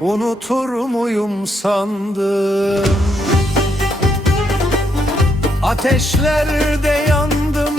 Unutur muyum sandım? Ateşlerde yandım.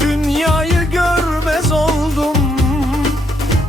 Dünyayı görmez oldum.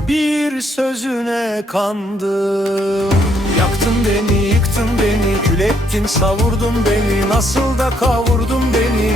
Bir sözüne kandım. Yaktın beni, yıktın beni Kül ettin, savurdun beni. Nasıl da kavurdun beni?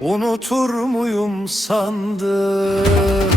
Unutur muyum sandım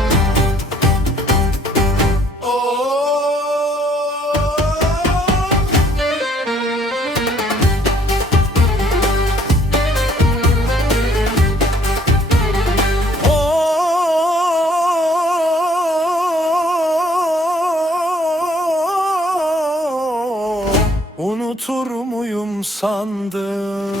Unutur muyum sandım?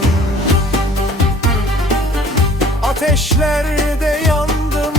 Ateşlerde yandım.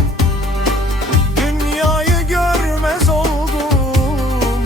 Dünyayı görmez oldum.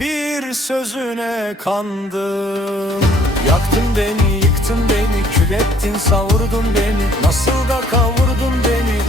Bir sözüne kandım. Yaktın beni, yıktın beni Kül ettin, savurdun beni. Nasıl da kavurdun beni?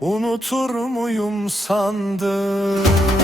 Unutur muyum sandım